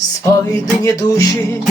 Спойдені душі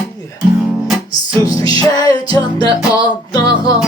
зустрічають одне одного.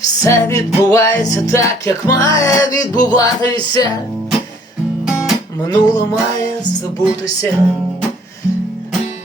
Все відбувається так, як має відбуватися. Минуле має забутися,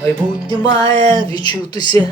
майбутнє має відчутися.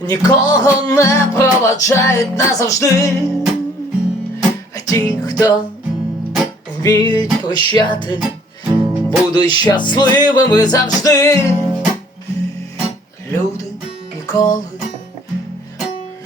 Нікого не проваджають назавжди, а ті, хто вміють прощати, будуть щасливими завжди. Люди ніколи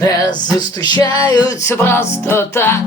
не зустрічаються просто так.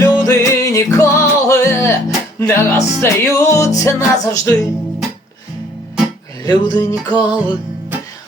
Люди ніколи не розстаються назавжди. Люди ніколи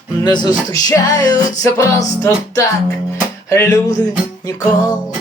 не зустрічаються просто так. Люди ніколи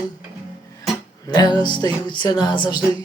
не розстаються назавжди.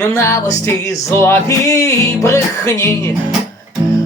Ненависті, і злобі і брехні,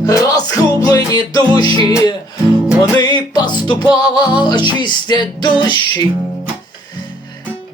розгублені душі, вони поступово очистять душі.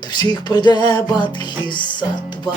До всіх прийде Бадхісатва,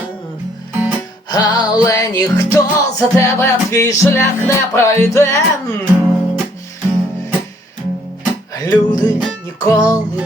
але ніхто за тебе твій шлях не пройде. Люди ніколи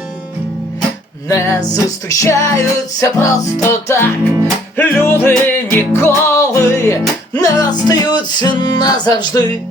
не зустрічаються просто так. Люди ніколи не розстаються назавжди.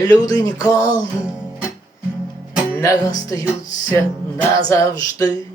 Люди ніколи не розстаються назавжди.